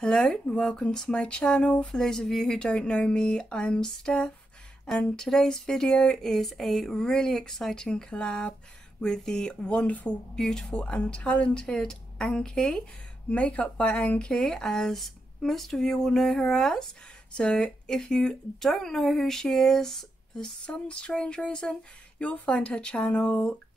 Hello and welcome to my channel. For those of you who don't know me, I'm Steph and today's video is a really exciting collab with the wonderful, beautiful and talented Annki, Makeup by Annki as most of you will know her as. So if you don't know who she is, for some strange reason, you'll find her channel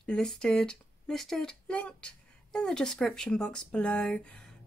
listed, listed, linked in the description box below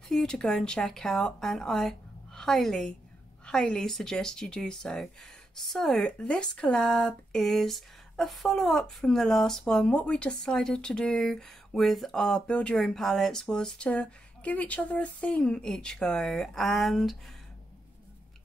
for you to go and check out and I highly, highly suggest you do so. So this collab is a follow-up from the last one. What we decided to do with our build your own palettes was to give each other a theme each go and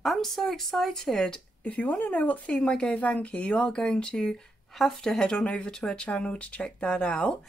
I'm so excited. If you want to know what theme I gave Annki, you are going to have to head on over to her channel to check that out.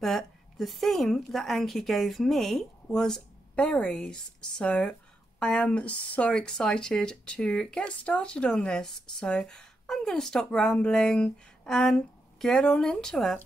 But the theme that Annki gave me was berries. So I am so excited to get started on this. So I'm going to stop rambling and get on into it.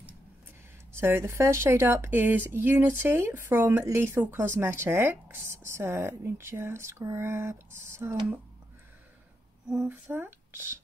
So the first shade up is Unity from Lethal Cosmetics. So let me just grab some of that.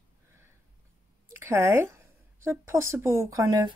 Okay, there's a possible kind of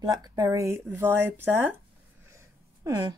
blackberry vibe there. Hmm,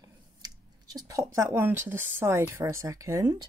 just pop that one to the side for a second.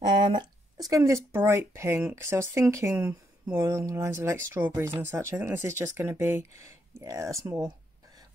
Um, let's go with this bright pink. So I was thinking more along the lines of like strawberries and such. I think this is just going to be, yeah, that's more,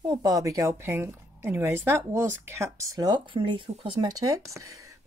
more Barbie girl pink. Anyways, that was Caps Lock from Lethal Cosmetics.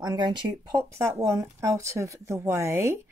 I'm going to pop that one out of the way.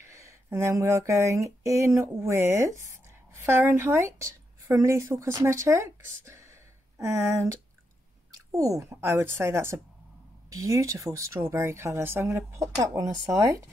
And then we are going in with Fahrenheit from Lethal Cosmetics. And, oh, I would say that's a beautiful strawberry colour. So I'm going to pop that one aside.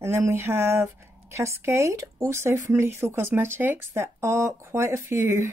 And then we have Cascade, also from Lethal Cosmetics. There are quite a few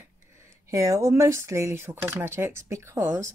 here, or mostly Lethal Cosmetics, because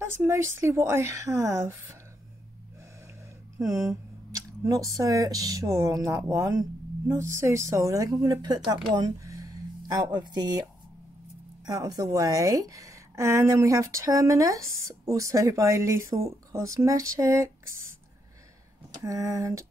that's mostly what I have. Hmm, not so sure on that one. Not so sold. I think I'm going to put that one out of the out of the way. And then we have Terminus, also by Lethal Cosmetics. And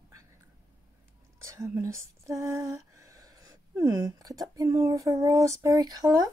Terminus there. Hmm, could that be more of a raspberry colour?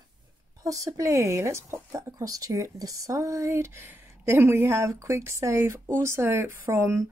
Possibly. Let's pop that across to the side. Then we have Quick Save, also from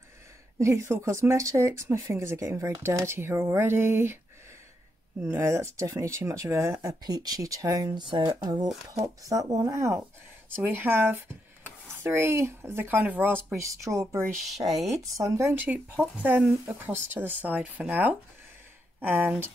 Lethal Cosmetics. My fingers are getting very dirty here already. No, that's definitely too much of a, a peachy tone, so I will pop that one out. So we have three of the kind of raspberry strawberry shades. So I'm going to pop them across to the side for now. And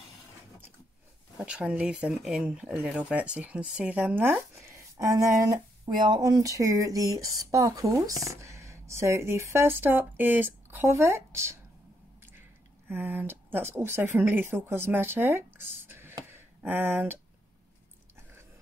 I'll try and leave them in a little bit so you can see them there. And then we are on to the sparkles. So the first up is Covet and that's also from Lethal Cosmetics. And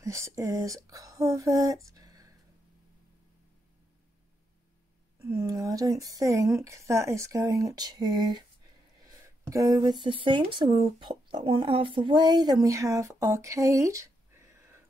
this is Covet no I don't think that is going to go with the theme so we'll pop that one out of the way. Then we have Arcade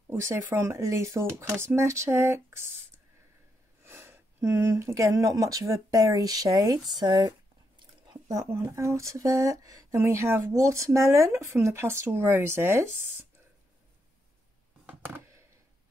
also from Lethal Cosmetics. Mm, again not much of a berry shade so that one out of it. Then we have Watermelon from the Pastel Roses.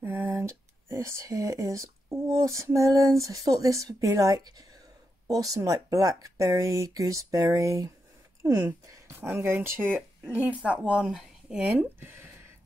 And this here is watermelons. I thought this would be like awesome like blackberry, gooseberry. Hmm. I'm going to leave that one in.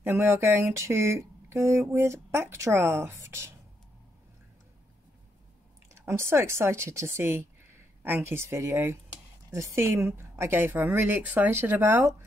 Then we are going to go with Backdraft. I'm so excited to see Annki's video the theme I gave her I'm really excited about.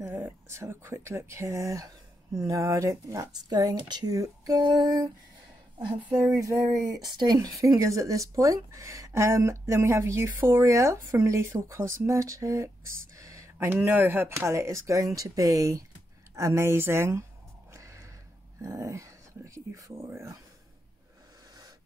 Uh, let's have a quick look here. No, I don't think that's going to go. I have very, very stained fingers at this point. Um, then we have Euphoria from Lethal Cosmetics. I know her palette is going to be amazing. Uh, look at Euphoria.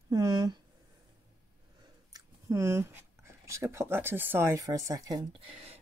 Hmm. Hmm just going to pop that to the side for a second.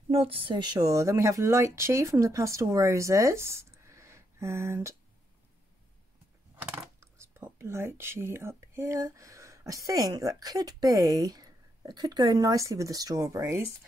Not so sure. Then we have Light Lychee from the Pastel Roses. And let's pop Lychee up here. I think that could be It could go nicely with the strawberries.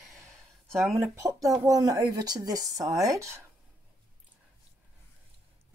So I'm going to pop that one over to this side.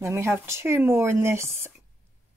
Then we have two more in this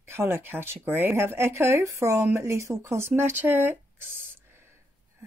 colour category. We have Echo from Lethal Cosmetics.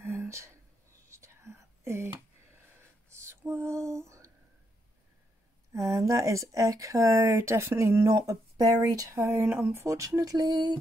And just have a swirl. And that is Echo, definitely not a berry tone, unfortunately.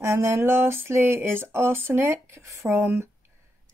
And then lastly is Arsenic from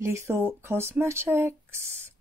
Lethal Cosmetics.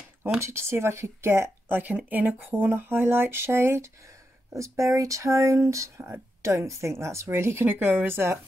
I wanted to see if I could get like an inner corner highlight shade that was berry toned. I don't think that's really going to go as a...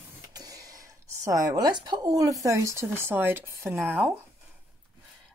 So, well, let's put all of those to the side for now.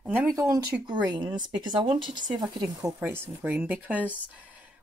And then we go on to greens because I wanted to see if I could incorporate some green because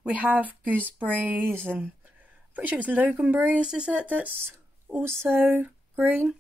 we have gooseberries and I'm pretty sure it's loganberries, is it, that's also green?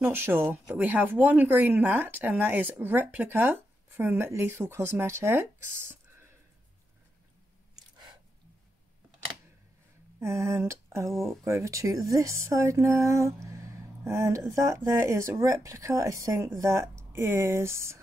Not sure, but we have one green mat and that is Replica from Lethal Cosmetics. And I will go over to this side now. And that there is Replica. I think that is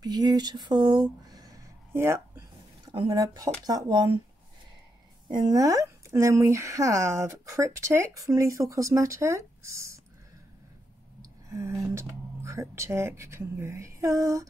beautiful. Yep, I'm going to pop that one in there. And then we have Cryptic from Lethal Cosmetics. And Cryptic can go here.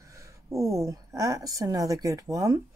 Oh, that's another good one.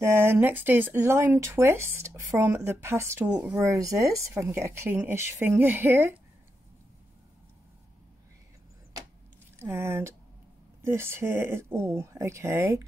The next is Lime Twist from the Pastel Roses. If I can get a clean-ish finger here. And this here is, oh, okay.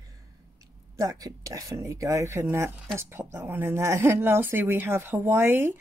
That could definitely go, couldn't it? Let's pop that one in there. And lastly, we have Hawaii,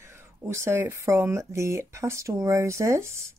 also from the Pastel Roses.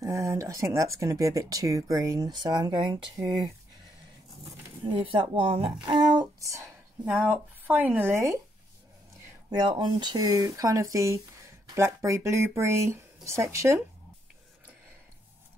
and I think that's going to be a bit too green so I'm going to leave that one out. Now finally we are on to kind of the blackberry blueberry section.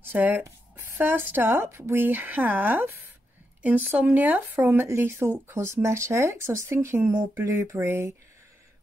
So first up we have Insomnia from Lethal Cosmetics. I was thinking more blueberry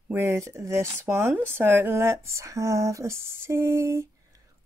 with this one. So let's have a see.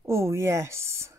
Oh yes,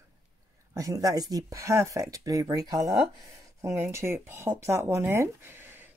I think that is the perfect blueberry colour. I'm going to pop that one in.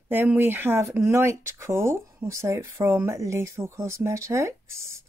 Then we have Night Call, also from Lethal Cosmetics.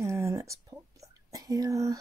And let's pop that here.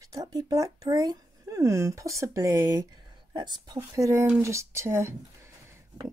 Could that be blackberry? Hmm, possibly. Let's pop it in just to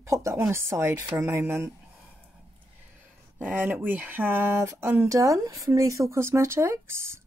pop that one aside for a moment. Then we have Undone from Lethal Cosmetics.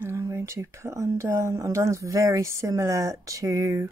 And I'm going to put Undone. Undone's very similar to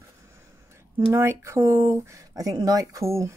Night Call. I think Night Call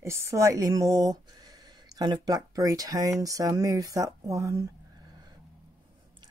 is slightly more kind of blackberry tone, so I'll move that one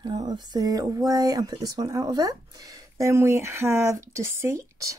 out of the way and put this one out of it. Then we have Deceit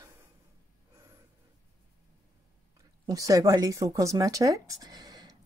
also by Lethal Cosmetics.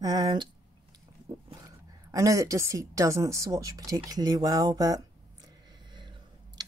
And I know that Deceit doesn't swatch particularly well, but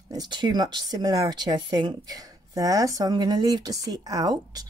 there's too much similarity, I think, there. So I'm going to leave Deceit out.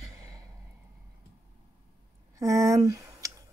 Um,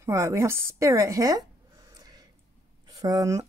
right, we have Spirit here from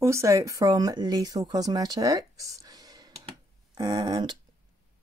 also from Lethal Cosmetics and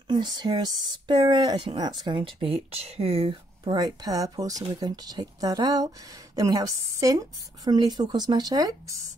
this here is Spirit. I think that's going to be too bright purple, so we're going to take that out. Then we have Synth from Lethal Cosmetics.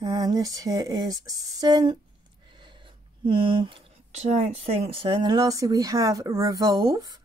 And this here is Synth. Hmm, don't think so. And then lastly we have Revolve,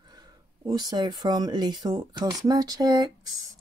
also from Lethal Cosmetics.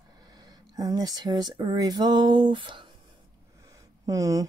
And this here is Revolve. Hmm.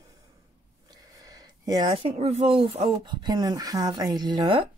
Yeah, I think Revolve I will pop in and have a look.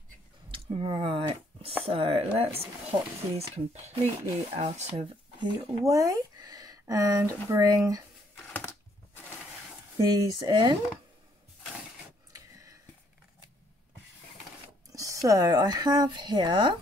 Right, so let's pop these completely out of the way and bring these in. So I have here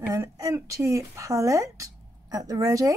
an empty palette at the ready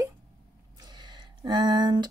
and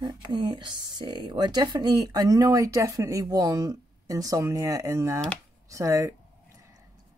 let me see. Well, I definitely, I know I definitely want Insomnia in there. So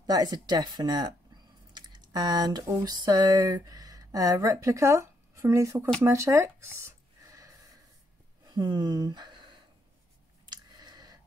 that is a definite. And also uh, Replica from Lethal Cosmetics. Hmm.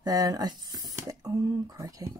Then I think, oh crikey.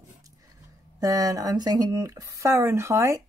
Then I'm thinking Fahrenheit.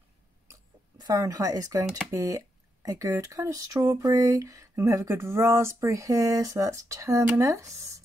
Fahrenheit is going to be a good kind of strawberry. And we have a good raspberry here, so that's Terminus.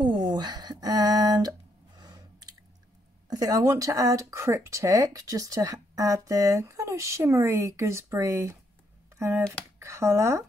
Ooh, and I think I want to add Cryptic just to add the kind of shimmery gooseberry kind of colour.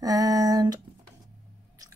And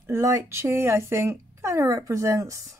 Lychee I think kind of represents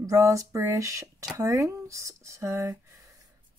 raspberryish tones. So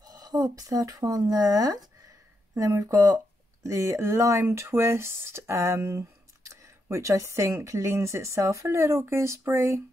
pop that one there. And then we've got the Lime Twist, um, which I think leans itself a little gooseberry.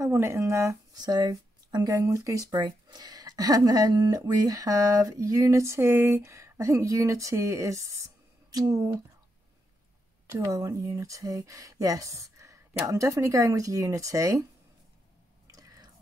I want it in there, so I'm going with gooseberry. And then we have Unity. I think Unity is... Ooh, do I want Unity? Yes. Yeah, I'm definitely going with Unity.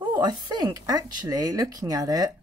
Oh, I think, actually, looking at it,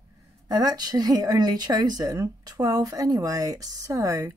I've actually only chosen 12 anyway. So,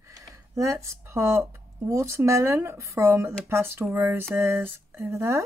let's pop Watermelon from the Pastel Roses over there.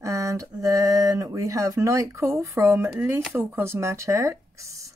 And then we have Night Call from Lethal Cosmetics.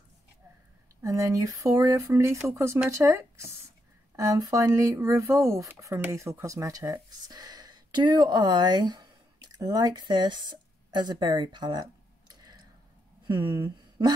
And then Euphoria from Lethal Cosmetics. And finally Revolve from Lethal Cosmetics. Do I like this as a berry palette? Hmm.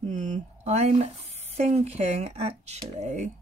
hmm. I'm thinking actually,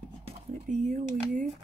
would it be you or you?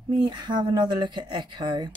Let me have another look at Echo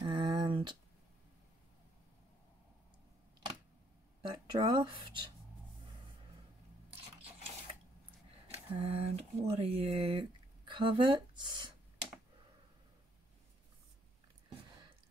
and backdraft and what are you coverts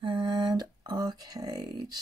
and arcade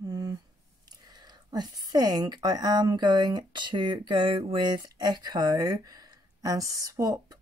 hmm. I think I am going to go with Echo and swap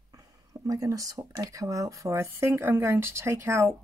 what am I going to swap Echo out for? I think I'm going to take out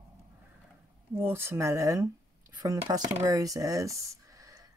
Watermelon from the Pastel Roses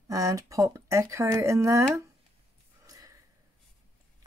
and pop Echo in there.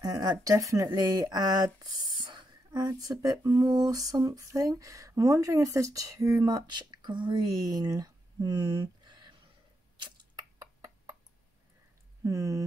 And that definitely adds adds a bit more something. I'm wondering if there's too much green. Hmm. Hmm.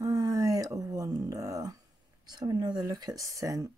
I wonder. Have another look at Synth.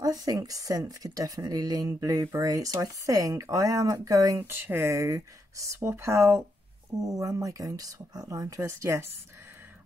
I think Synth could definitely lean Blueberry. So I think I am going to swap out... Oh, am I going to swap out Lime Twist? Yes.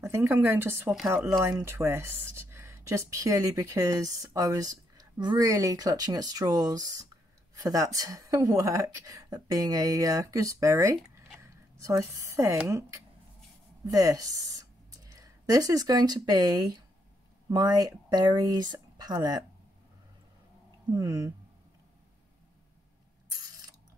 I think I'm going to swap out Lime Twist. Just purely because I was really clutching at straws for that work at being a uh, gooseberry. So I think this. This is going to be my berries palette. Hmm.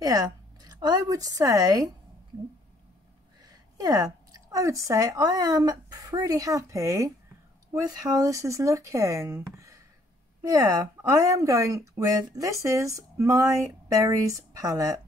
Yeah, I would say, yeah, I would say I am pretty happy with how this is looking. Yeah, I am going with, this is my berries palette.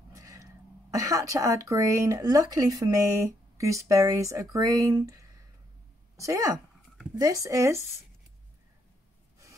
I had to add green. Luckily for me, gooseberries are green. So yeah, this is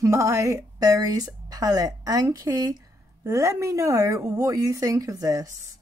my berries palette. Annki, let me know what you think of this.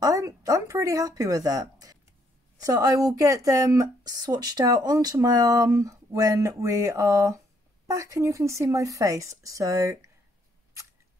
I'm, I'm pretty happy with that. So I will get them swatched out onto my arm when we are back and you can see my face. So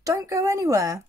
don't go anywhere.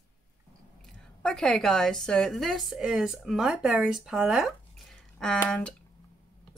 Okay guys, so this is my berries palette and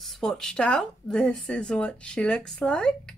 swatched out. This is what she looks like.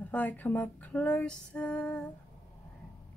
If I come up closer,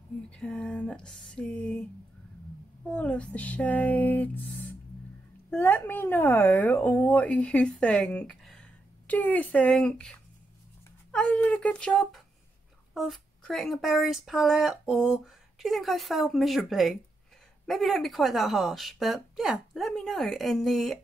you can see all of the shades. Let me know what you think. Do you think I did a good job of creating a berries palette or do you think I failed miserably? maybe don't be quite that harsh, but yeah, let me know in the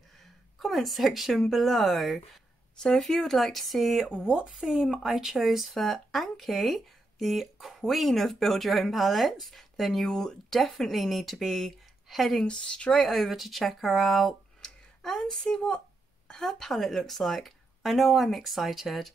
comment section below. So if you would like to see what theme I chose for Annki, the queen of build your own palettes, then you will definitely need to be heading straight over to check her out and see what her palette looks like. I know I'm excited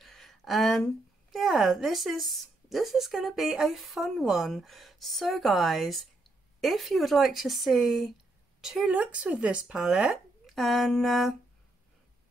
and yeah, this is this is going to be a fun one. So guys, if you would like to see two looks with this palette and uh,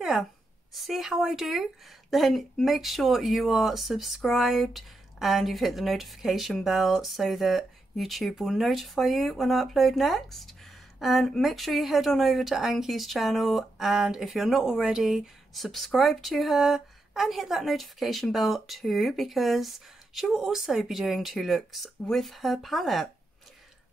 yeah, see how I do, then make sure you are subscribed and you've hit the notification bell so that YouTube will notify you when I upload next. And make sure you head on over to Annki's channel and if you're not already, subscribe to her and hit that notification bell too because she will also be doing two looks with her palette.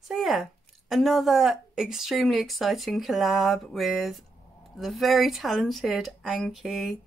So yeah, another extremely exciting collab with the very talented Annki.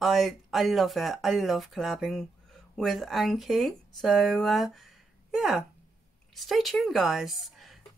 I I love it. I love collabing with Annki. So uh, yeah, stay tuned guys.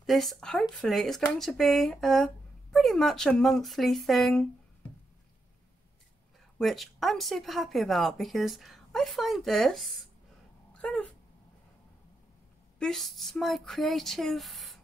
This hopefully is going to be a pretty much a monthly thing which I'm super happy about because I find this kind of boosts my creative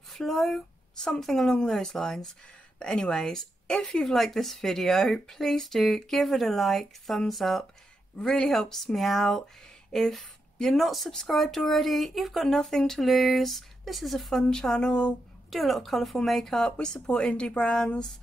flow, something along those lines. But anyways, if you've liked this video, please do give it a like, thumbs up, it really helps me out. If you're not subscribed already, you've got nothing to lose. This is a fun channel, we do a lot of colourful makeup, we support indie brands.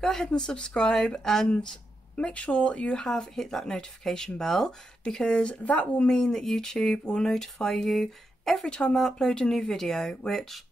Go ahead and subscribe and make sure you have hit that notification bell because that will mean that YouTube will notify you every time I upload a new video, which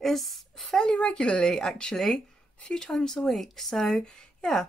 is fairly regularly actually, a few times a week. So yeah,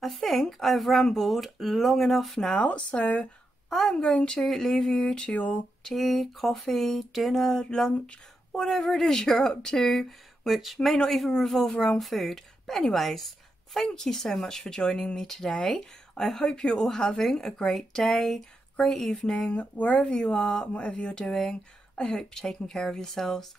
I think I've rambled long enough now, so I'm going to leave you to your tea, coffee, dinner, lunch, whatever it is you're up to, which may not even revolve around food. But anyways, Thank you so much for joining me today. I hope you're all having a great day, great evening, wherever you are and whatever you're doing. I hope you're taking care of yourselves.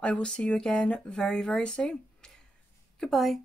I will see you again very, very soon. Goodbye.